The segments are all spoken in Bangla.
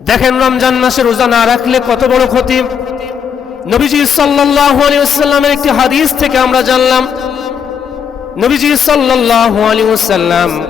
দেখেন রমজান মাসে রোজা না রাখলে কত বড় ক্ষতি? নবীজি সাল্লাল্লাহু আলাইহি ওয়াসাল্লামের একটি হাদিস থেকে আমরা জানলাম, নবীজি সাল্লাল্লাহু আলাইহি ওয়াসাল্লাম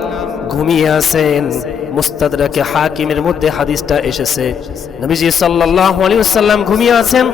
ঘুমিয়ে আছেন। মুস্তাদরাকে হাকিমের মধ্যে হাদিসটা এসেছে। নবীজি সাল্লাল্লাহু আলাইহি ওয়াসাল্লাম ঘুমিয়ে আছেন,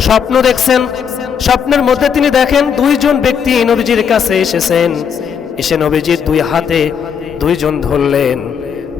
স্বপ্ন দেখছেন। স্বপ্নের মধ্যে তিনি দেখেন দুইজন ব্যক্তি নবীজির কাছে এসেছেন। এসে নবীজির দুই হাতে দুইজন ধরলেন।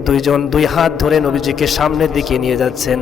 দুইজন, দুই হাত ধরে নবীজিকে সামনের দিকে নিয়ে যাচ্ছেন।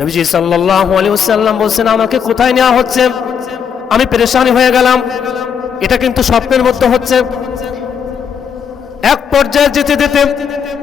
নবীজি সাল্লাল্লাহু আলাইহি ওয়াসাল্লাম বলছেন, আমাকে কোথায় নেওয়া হচ্ছে? আমি পেরেশানি হয়ে গেলাম। এটা কিন্তু স্বপ্নের মধ্যে হচ্ছে। এক পর্যায়ে যেতে যেতে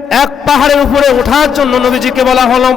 এক পাহাড়ের উপরে ওঠার জন্য নবীজিকে বলা হলো।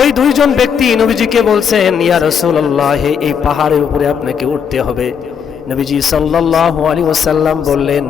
ওই দুইজন ব্যক্তি নবীজিকে বলছেন, ইয়া রাসূলুল্লাহ, এই পাহাড়ের উপরে আপনাকে উঠতে হবে। নবীজি সাল্লাল্লাহু আলাইহি ওয়াসাল্লাম বললেন,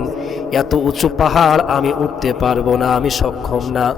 এত উঁচু পাহাড় আমি উঠতে পারব না, আমি সক্ষম না।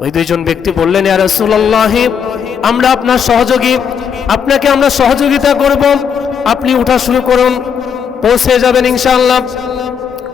ওই দুইজন ব্যক্তি বললেন, ইয়া রাসূলুল্লাহ, আমরা আপনার সহযোগী, আপনাকে আমরা সহযোগিতা করব। আপনি উঠা শুরু করুন, পৌঁছে যাবেন ইনশাআল্লাহ।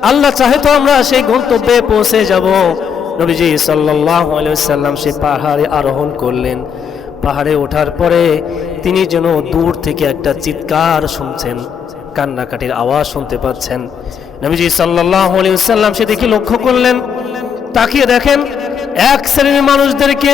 আল্লাহ চাহে তো আমরা সেই গন্তব্যে পৌঁছে যাব। নবীজি সাল্লাল্লাহু আলাইহি ওয়াসাল্লাম সেই পাহাড়ে আরোহণ করলেন। পাহাড়ে ওঠার পরে তিনি যেন দূর থেকে একটা চিৎকার শুনছেন। কান্নাকাটির আওয়াজ শুনতে পাচ্ছেন। নবীজি সাল্লাল্লাহু আলাইহি ওয়াসাল্লাম সেদিকে লক্ষ্য করলেন? তাকিয়ে দেখেন, এক শ্রেণির মানুষদেরকে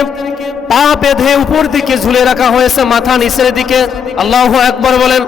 পা বেঁধে উপর দিকে ঝুলে রাখা হয়েছে, মাথা নিচের দিকে। আল্লাহ একবার বলেন,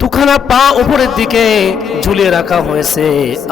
দুখানা পা উপরের দিকে ঝুলিয়ে রাখা হয়েছে,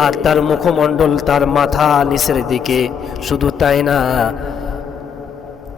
আর তার মুখমণ্ডল তার মাথা নিচের দিকে। শুধু তাই না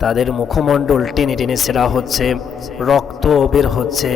তাদের মুখমণ্ডল টেনে টেনে ছেঁড়া হচ্ছে, রক্ত বের হচ্ছে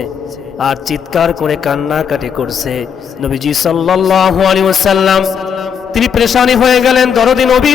আর চিৎকার করে কান্নাকাটি করছে নবীজি সাল্লাল্লাহু আলাইহি ওয়াসাল্লাম। তিনি পেরেশানি হয়ে গেলেন, দরদি নবী,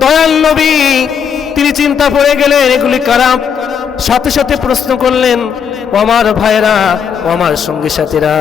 দয়াল নবী। তিনি চিন্তা পড়ে গেলেন, এগুলি কারা? সাথে সাথে প্রশ্ন করলেন, আমার ভাইরা আমার সঙ্গী সাথীরা,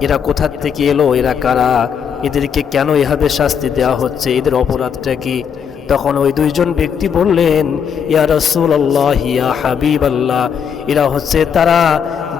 এরা কোথার থেকে এলো? এরা কারা? এদেরকে কেন এভাবে শাস্তি দেওয়া হচ্ছে? এদের অপরাধটা কি? তখন ওই দুইজন ব্যক্তি বললেন, ইয়া রসুল আল্লাহ ইয়া হাবিব আল্লাহ এরা হচ্ছে তারা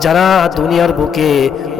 যারা দুনিয়ার বুকে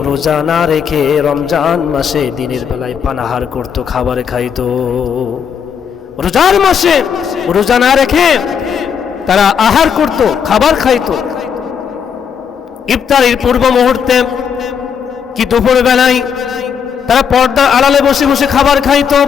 রোজা না রেখে রমজান মাসে দিনের বেলায় পানাহার করত, খাবার খাইতো। রোজার মাসে রোজা না রেখে তারা আহার করত, খাবার খাইতো। ইফতারের পূর্ব মুহূর্তে কি দুপুর বেলায় তারা পর্দার আড়ালে বসে বসে খাবার খাইতো?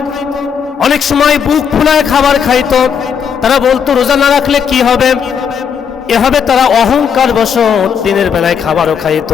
অনেক সময় বুক ফুলায় খাবার খাইত। তারা বলতো, রোজা না রাখলে কি হবে? এভাবে তারা অহংকার বশ দিনের বেলায় খাবারও খাইত।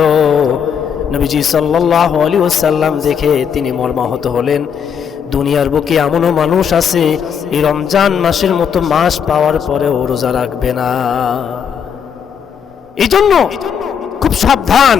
নবীজি সাল্লাল্লাহু আলাইহি ওয়াসাল্লাম দেখে তিনি মর্মাহত হলেন। দুনিয়ার বুকে এমনও মানুষ আছে, এই রমজান মাসের মতো মাস পাওয়ার পরেও রোজা রাখবে না। এই জন্য খুব সাবধান,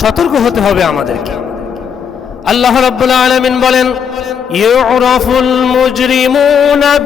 সতর্ক হতে হবে আমাদেরকে। আল্লাহ রাব্বুল আলামিন বলেন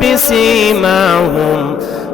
বিসীমাহুম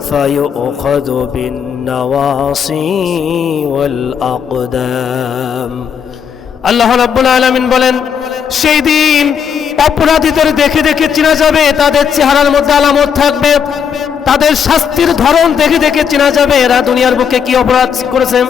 ফায়ুখাযু বিন নাওয়াসি ওয়াল আকদাম আল্লাহ রাব্বুল আলামিন বলেন, সেই দিন অপরাধীদের দেখে দেখে চেনা যাবে, তাদের চেহারার মধ্যে আলামত থাকবে, তাদের শাস্তির ধরন দেখে দেখে চেনা যাবে, এরা দুনিয়ার বুকে কি অপরাধ করেছে?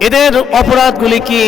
এদের অপরাধগুলি কি?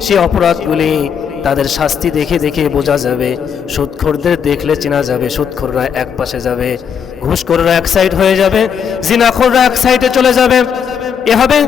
সে অপরাধগুলি তাদের শাস্তি দেখে দেখে বোঝা যাবে সুদখোরদের দেখলে চেনা যাবে, সুৎখোররা এক পাশে যাবে, ঘুষখোররা এক সাইড হয়ে যাবে, জিনাখোররা এক সাইডে চলে যাবে। এভাবে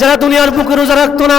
যারা দুনিয়ার বুকে রোজা রাখতো না,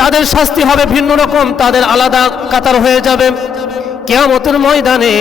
তাদের শাস্তি হবে ভিন্ন রকম, তাদের আলাদা কাতার হয়ে যাবে। কেয়ামতের ময়দানে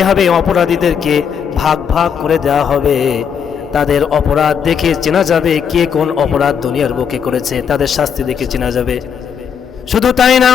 এভাবে অপরাধীদেরকে ভাগ ভাগ করে দেওয়া হবে। তাদের অপরাধ দেখে চেনা যাবে কে কোন অপরাধ দুনিয়ার বুকে করেছে, তাদের শাস্তি দেখে চেনা যাবে। শুধু তাই না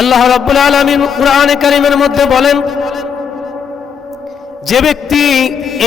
আল্লাহ রাব্বুল আলামিন কোরআনে কারিমের মধ্যে বলেন, যে ব্যক্তি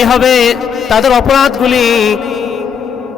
এভাবে তাদের অপরাধগুলি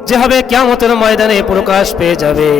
যেভাবে কেয়ামতের ময়দানে প্রকাশ পেয়ে যাবে,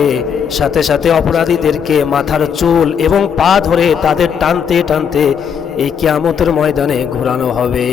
সাথে সাথে অপরাধীদেরকে মাথার চুল এবং পা ধরে তাদের টানতে টানতে এই কেয়ামতের ময়দানে ঘোরানো হবে।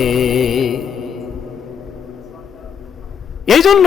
এই জন্য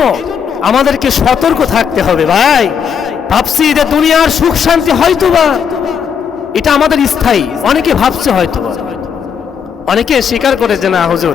আমাদেরকে সতর্ক থাকতে হবে ভাই। ভাবছি যে দুনিয়ার সুখ শান্তি হয়তো বা এটা আমাদের স্থায়ী। অনেকে ভাবছে হয়তো। অনেকে স্বীকার করে যে, না, হুজুর,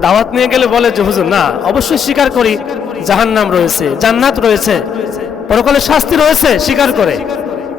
দাওয়াত নিয়ে গেলে বলে যে, হুজুর, না, অবশ্যই স্বীকার করি, জাহান্নাম রয়েছে, জান্নাত রয়েছে পরকালে শাস্তি রয়েছে, স্বীকার করে।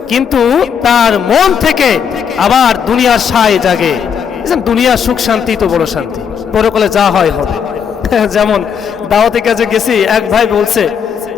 কিন্তু তার মন থেকে আবার দুনিয়ার সায় জাগে। বুঝছেন দুনিয়া সুখ, শান্তি তো বড় শান্তি। পরকালে যা হয় হবে। যেমন দাওয়াতে কাজে গেছি, এক ভাই বলছে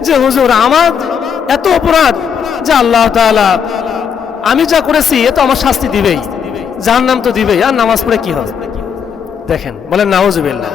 যে, হুজুর, আমার এত অপরাধ যে, আল্লাহ তাআলা আমি যা করেছি, এ তো আমার শাস্তি দিবেই। যার নাম তো দিবেই। আর নামাজ পড়ে কি হবে? দেখেন, বলেন, নাউজুবিল্লাহ।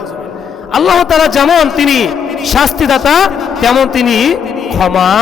আল্লাহ তাআলা যেমন তিনি শাস্তিদাতা, তেমন তিনি ক্ষমা,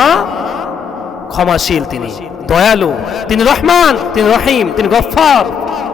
ক্ষমাশীল তিনি। দয়ালু। তিনি রহমান, তিনি রহিম, তিনি গফার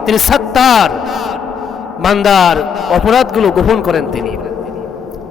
তিনি সত্তার। বান্দার অপরাধগুলো গোপন করেন তিনি।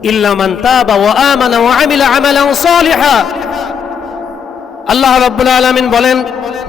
ইল্লা মান তাবা ওয়া আমানা ওয়া আমিলা আমালান সালিহা। আল্লাহ রাব্বুল আলামিন বলেন,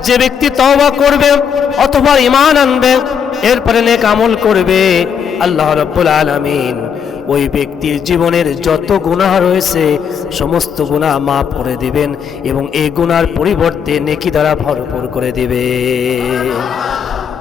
যে ব্যক্তি তওবা করবে অথবা ঈমান আনবে, এরপরে নেক আমল করবে। আল্লাহ রাব্বুল আলামিন ওই ব্যক্তির জীবনের যত গুনাহ রয়েছে, সমস্ত গুনাহ মাফ করে দিবেন এবং এই গুনার পরিবর্তে নেকি দ্বারা ভরপুর করে দিবে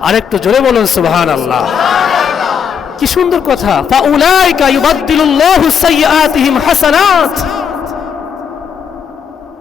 আরেকটু জোরে বলুন, সুবহানাল্লাহ। কি সুন্দর কথা।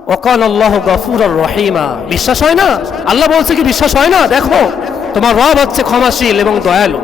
ওকাল আল্লাহ গফুর রহিমা। বিশ্বাস হয় না? আল্লাহ বলছে কি বিশ্বাস হয় না? দেখো, তোমার রব হচ্ছে ক্ষমাশীল এবং দয়ালু।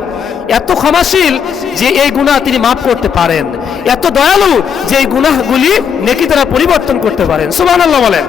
এত ক্ষমাশীল যে এই গুনাহ তিনি মাফ করতে পারেন। এত দয়ালু যে এই গুনাহগুলি নেকি তারা পরিবর্তন করতে পারেন। সুবহানাল্লাহ বলেন।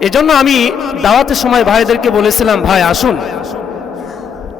এজন্য আমি দাওয়াতের সময় ভাইদেরকে বলেছিলাম, ভাই, আসুন।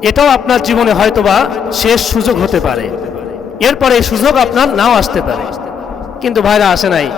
এটাও আপনার জীবনে হয়তোবা শেষ সুযোগ হতে পারে। এরপরে এই সুযোগ আপনার নাও আসতে পারে। কিন্তু ভাইরা আসে নাই।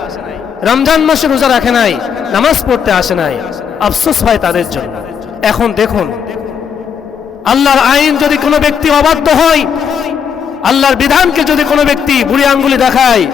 রমজান মাসে রোজা রাখে নাই, নামাজ পড়তে আসে নাই। আফসোস হয় তাদের জন্য। এখন দেখুন, আল্লাহর আইন যদি কোনো ব্যক্তি অবাধ্য হয়, আল্লাহর বিধানকে যদি কোনো ব্যক্তি বুড়ি আঙ্গুলি দেখায়,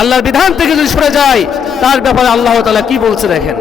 আল্লাহর বিধান থেকে যদি সরে যায়, তার ব্যাপারে আল্লাহ তাআলা কি বলছে দেখেন?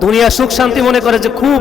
দুনিয়া সুখ শান্তি মনে করে যে খুব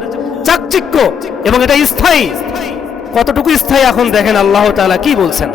চাকচিক্য এবং এটা স্থায়ী। কতটুকু স্থায়ী এখন দেখেন আল্লাহ তাআলা কি বলছেন?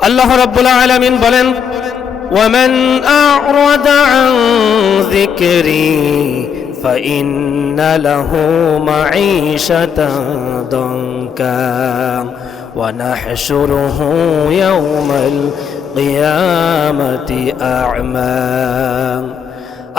আল্লাহ রাব্বুল আলামিন বলেন ومن أعرض عن ذكري فإن له معيشة ضنكا ونحشره يوم القيامة أعمى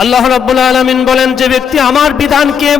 আল্লাহ রাব্বুল আলামিন বলেন যে ব্যক্তি আমার বিধানকে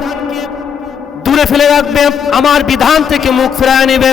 দূরে ফেলে রাখবে আমার বিধান থেকে মুখ ফেরায় নেবে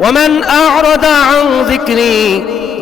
ওমান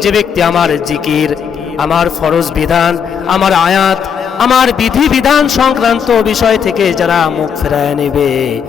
যে ব্যক্তি আমার জিকির, আমার ফরজ বিধান, আমার আয়াত, আমার বিধি বিধান সংক্রান্ত বিষয় থেকে যারা মুখ ফেরায় নেবে।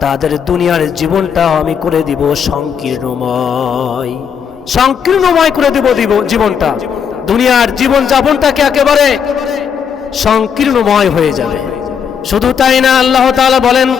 তাদের দুনিয়ার জীবনটা আমি করে দিব সংকীর্ণময়। সংকীর্ণময় করে দিব দিব জীবনটা। দুনিয়ার জীবন যাপনটাকে একেবারে সংকীর্ণময় হয়ে যাবে। শুধু তাই না আল্লাহ তাআলা বলেন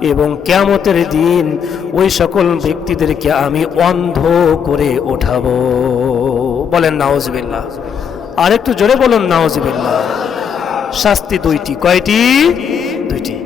এবং কিয়ামতের দিন ওই সকল ব্যক্তিদেরকে আমি অন্ধ করে ওঠাবো। বলেন, নাউজুবিল্লাহ আরেকটু জোরে বলুন, নাউজুবিল্লাহ শাস্তি দুইটি, কয়টি? দুইটি।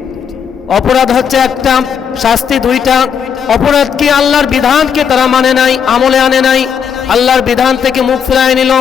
অপরাধ হচ্ছে একটা, শাস্তি দুইটা। অপরাধ কি আল্লাহর বিধানকে তারা মানে নাই, আমলে আনে নাই? আল্লাহর বিধান থেকে মুখ ফিরায় নিল।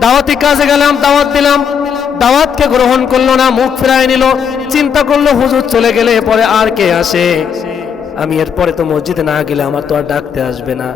দাওয়াতি কাজে গেলাম, দাওয়াত দিলাম। দাওয়াতকে গ্রহণ করল না, মুখ ফিরায় নিল। চিন্তা করল, হুজুর চলে গেলে পরে আর কে আসে? আমি এরপরে তো মসজিদে না গেলে আমার তো আর ডাকতে আসবে না।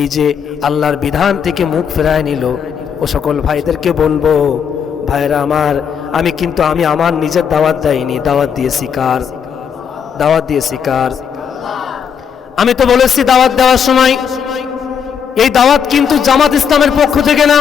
এই যে আল্লাহর বিধান থেকে মুখ ফেরায় নিল, ও সকল ভাইদেরকে বলব ভাইরা আমার, আমি কিন্তু, আমি আমার নিজের দাওয়াত দেয়নি দাওয়াত দিয়েছি কার দাওয়াত দিয়েছি কার আমি তো বলেছি দাওয়াত দেওয়ার সময়, এই দাওয়াত কিন্তু জামাত ইসলামের পক্ষ থেকে না,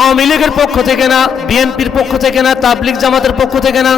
আওয়ামী লীগের পক্ষ থেকে না, বিএনপির পক্ষ থেকে না, তাবলিগ জামাতের পক্ষ থেকে না,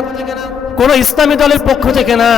কোন ইসলামী দলের পক্ষ থেকে না,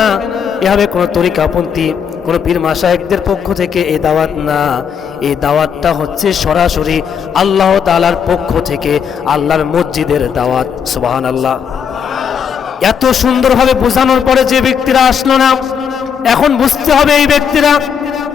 এভাবে কোন তরিকাপন্থী কোন পীর মাসায়েকদের পক্ষ থেকে এই দাওয়াত না। এই দাওয়াতটা হচ্ছে সরাসরি আল্লাহ তালার পক্ষ থেকে আল্লাহর মসজিদের দাওয়াত সুবহান আল্লাহ এত সুন্দরভাবে বোঝানোর পরে যে ব্যক্তিরা আসলো না, এখন বুঝতে হবে এই ব্যক্তিরা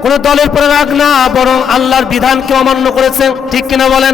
কোন দলের পরে রাগ না, বরং আল্লাহর বিধানকে অমান্য করেছে। ঠিক কিনা বলেন?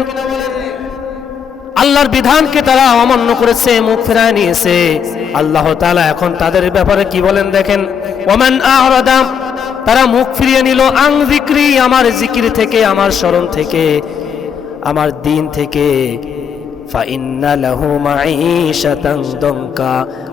আল্লাহর বিধানকে তারা অমান্য করেছে, মুখ ফেরায় নিয়েছে। আল্লাহ তাআলা এখন তাদের ব্যাপারে কি বলেন দেখেন? ওমান আহরাদা তারা মুখ ফিরিয়ে নিল, আং জিক্রি, আমার জিকির থেকে, আমার স্মরণ থেকে, আমার দিন থেকে।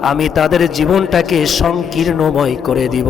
আমি তাদের জীবনটাকে সংকীর্ণময় করে দিব।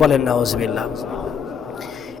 বলেন, নাউজুবিল্লাহ।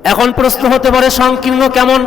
এখন প্রশ্ন হতে পারে, সংকীর্ণ কেমন?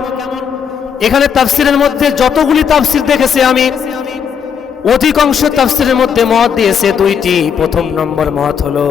এখানে তাফসিরের মধ্যে যতগুলি তাফসির দেখেছি আমি, অধিকাংশ তাফসিরের মধ্যে মত দিয়েছে দুইটি। প্রথম নম্বর মত হলো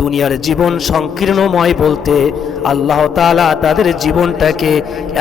দুনিয়ার জীবন সংকীর্ণময় বলতে আল্লাহ তাআলা তাদের জীবনটাকে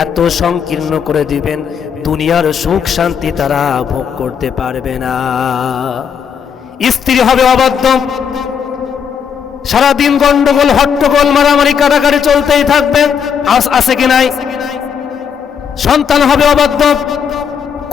এত সংকীর্ণ করে দিবেন, দুনিয়ার সুখ শান্তি তারা ভোগ করতে পারবে না। স্ত্রী হবে অবাধ্য। সারাদিন গন্ডগোল, হট্টগোল, মারামারি, কাটাকাটি চলতেই থাকবে আছে কি নাই? সন্তান হবে অবাধ্য।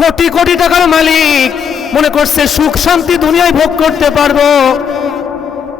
কোটি কোটি টাকার মালিক মনে করছে সুখ শান্তি দুনিয়ায় ভোগ করতে পারব।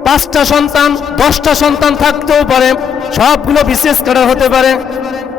পাঁচটা সন্তান, দশটা সন্তান থাকতেও পারে, সবগুলো বিশেষ করে হতে পারে।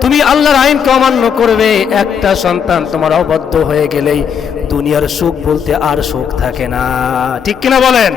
তুমি আল্লাহর আইনকে অমান্য করবে, একটা সন্তান তোমার অবদ্ধ হয়ে গেলেই দুনিয়ার সুখ বলতে আর সুখ থাকে না। ঠিক কিনা বলেন?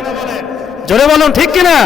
জোরে বলুন, ঠিক কিনা?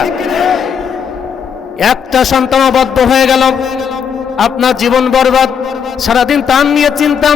একটা সন্তান অবদ্ধ হয়ে গেল, আপনার জীবন বরবাদ, সারাদিন তার নিয়ে চিন্তা,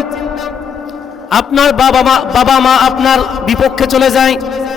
আপনার বাবা মা বাবা মা আপনার বিপক্ষে চলে যায়,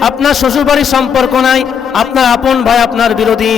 আপনার শ্বশুরবাড়ির সম্পর্ক নাই আপনার আপন ভাই, আপনার বিরোধী,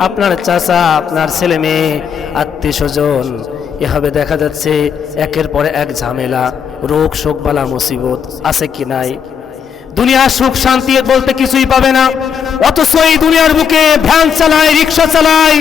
আপনার চাচা, আপনার ছেলে মেয়ে, আত্মীয় স্বজন, এভাবে দেখা যাচ্ছে একের পরে এক ঝামেলা, রোগ, শোক, বালা, মুসিবত আছে কি নাই? দুনিয়ার সুখ, শান্তি বলতে কিছুই পাবে না। অথচ এই দুনিয়ার বুকে ভ্যান চালায়, রিক্সা চালায়,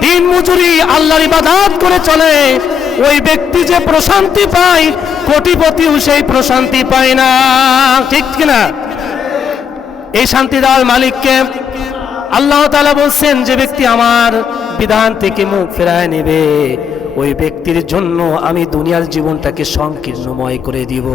দিন মজুরি, আল্লাহর ইবাদত করে চলে। ওই ব্যক্তি যে প্রশান্তি পায়, কোটিপতিও সেই প্রশান্তি পায় না। ঠিক কিনা? এই শান্তি দেওয়ার মালিককে আল্লাহ তাআলা বলছেন, যে ব্যক্তি আমার বিধান থেকে মুখ ফেরায় নেবে, ওই ব্যক্তির জন্য আমি দুনিয়ার জীবনটাকে সংকীর্ণময় করে দিব।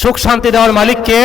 সুখ শান্তি দেওয়ার মালিককে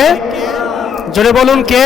জোরে বলুন কে?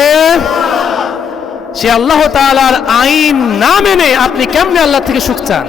সে আল্লাহ তাআলার আইন না মেনে আপনি কেমনে আল্লাহ থেকে সুখ চান?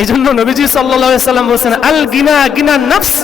এই জন্য নবীজি আলাইহি সাল্লাম বলেছেন, আল গিনা গিনা নফস,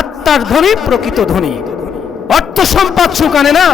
আত্মার ধনী প্রকৃত ধনী অর্থ সম্পদ আনে না।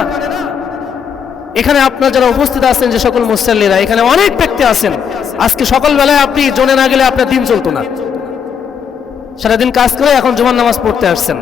এখানে আপনার যারা উপস্থিত আছেন, যে সকল মুসল্লিরা, এখানে অনেক ব্যক্তি আছেন। আজকে সকালবেলায় আপনি জোনে না গেলে আপনার দিন চলতো না। সারাদিন কাজ করে এখন জুমার নামাজ পড়তে আসছেন।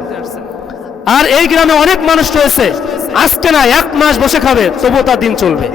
আর এই গ্রামে অনেক মানুষ রয়েছে। আজকে না, এক মাস বসে খাবে, তবুও তার দিন চলবে।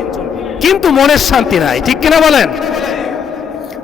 কিন্তু মনের শান্তি নাই, ঠিক কিনা বলেন?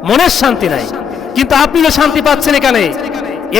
মনের শান্তি নাই। কিন্তু আপনি যে শান্তি পাচ্ছেন এখানে,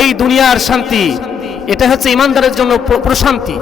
এই দুনিয়ার শান্তি এটা হচ্ছে ইমানদারের জন্য প্রশান্তি,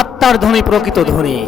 আত্মার ধনী প্রকৃত ধনী।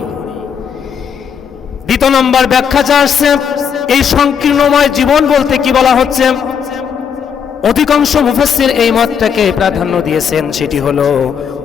দ্বিতীয় নম্বর ব্যাখ্যা যা আসছে, এই সংকীর্ণময় জীবন বলতে কি বলা হচ্ছে? অধিকাংশ মুফাসসির এই মতটাকে প্রাধান্য দিয়েছেন, সেটি হলো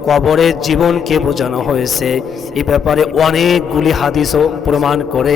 কবরের জীবনকে বোঝানো হয়েছে। এই ব্যাপারে অনেকগুলি হাদিসও প্রমাণ করে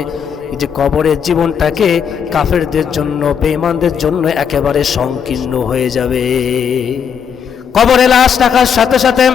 যে কবরের জীবনটাকে কাফেরদের জন্য, বেঈমানদের জন্য একেবারে সংকীর্ণ হয়ে যাবে। কবরে লাশ রাখার সাথে সাথে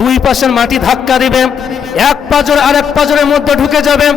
দুই পাশের মাটি ধাক্কা দিবে, এক পাজর আর এক পাজরের মধ্যে ঢুকে যাবে।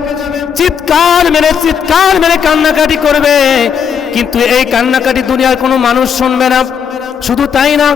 চিৎকার মেরে চিৎকার মেরে কান্নাকাটি করবে। কিন্তু এই কান্নাকাটি দুনিয়ার কোনো মানুষ শুনবে না। শুধু তাই না,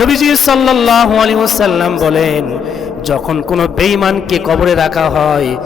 নবীজি সাল্লাল্লাহু আলাইহি ওয়াসাল্লাম বলেন, যখন কোনো বেঈমানকে কবরে রাখা হয়,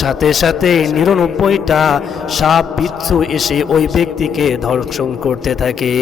সাথে সাথে নিরানব্বইটা সাপ বিচ্ছু এসে ওই ব্যক্তিকে ধর্ষণ করতে থাকে।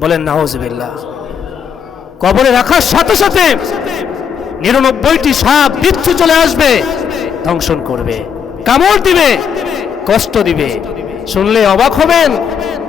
বলেন, নাউজুবিল্লাহ। কবরে রাখার সাথে সাথে নিরানব্বইটি সাপ বিচ্ছু চলে আসবে, ধ্বংসন করবে। কামড় দিবে, কষ্ট দিবে। শুনলে অবাক হবেন,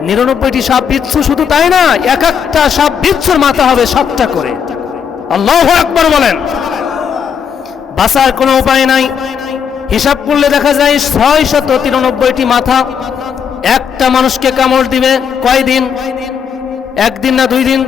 নিরানব্বইটি সাপ বিচ্ছু শুধু তাই না, এক একটা সাপ বিচ্ছুর মাথা হবে সাতটা করে। আল্লাহ একবার বলেন। বাঁচার কোনো উপায় নাই। হিসাব করলে দেখা যায় ছয় শত তিরানব্বইটি মাথা, একটা মানুষকে কামড় দিবে কয়দিন? একদিন না দুই দিন?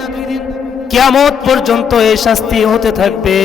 কিয়ামত পর্যন্ত এই শাস্তি হতে থাকবে।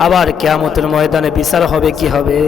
আবার কিয়ামতের ময়দানে বিচার হবে কি হবে?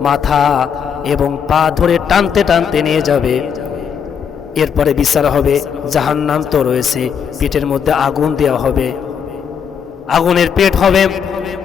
মাথা এবং পা ধরে টানতে টানতে নিয়ে যাবে। এরপরে বিচার হবে। জাহান্নাম তো রয়েছে। পেটের মধ্যে আগুন দেওয়া হবে। আগুনের পেট হবে।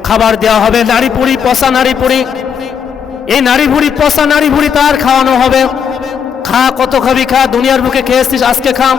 খাবার দেওয়া হবে। নারী পুরি পচা নারী পুরি এই নারী ভুড়ি পচা নারী ভুড়ি তার খাওয়ানো হবে। খা, কত খাবি খা, দুনিয়ার বুকে খেয়েছিস, আজকে খা।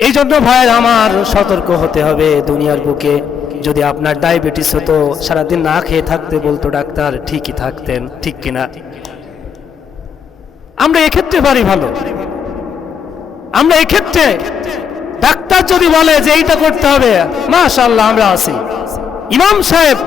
এই জন্য ভাইয়ের আমার সতর্ক হতে হবে দুনিয়ার বুকে। যদি আপনার ডায়াবেটিস হতো, সারাদিন না খেয়ে থাকতে বলতো ডাক্তার, ঠিকই থাকতেন, ঠিক কিনা? আমরা এক্ষেত্রে পারি ভালো। আমরা এক্ষেত্রে ডাক্তার যদি বলে যে এইটা করতে হবে মাশাল্লাহ আমরা আছি। ইমাম সাহেব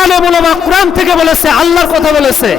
আলে বলমা কোরআন থেকে বলেছে, আল্লাহর কথা বলেছে।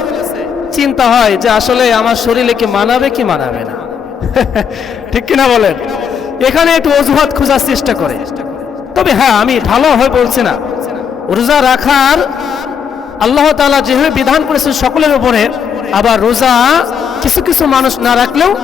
চিন্তা হয় যে আসলে আমার শরীরে কি মানাবে কি মানাবে না। ঠিক কিনা বলেন? এখানে একটু অজুহাত খোঁজার চেষ্টা করে। তবে হ্যাঁ আমি ভালো হয়ে বলছি না। রোজা রাখার আল্লাহ তালা যেভাবে বিধান করেছেন সকলের উপরে, আবার রোজা কিছু কিছু মানুষ না রাখলেও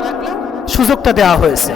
সুযোগটা দেওয়া হয়েছে।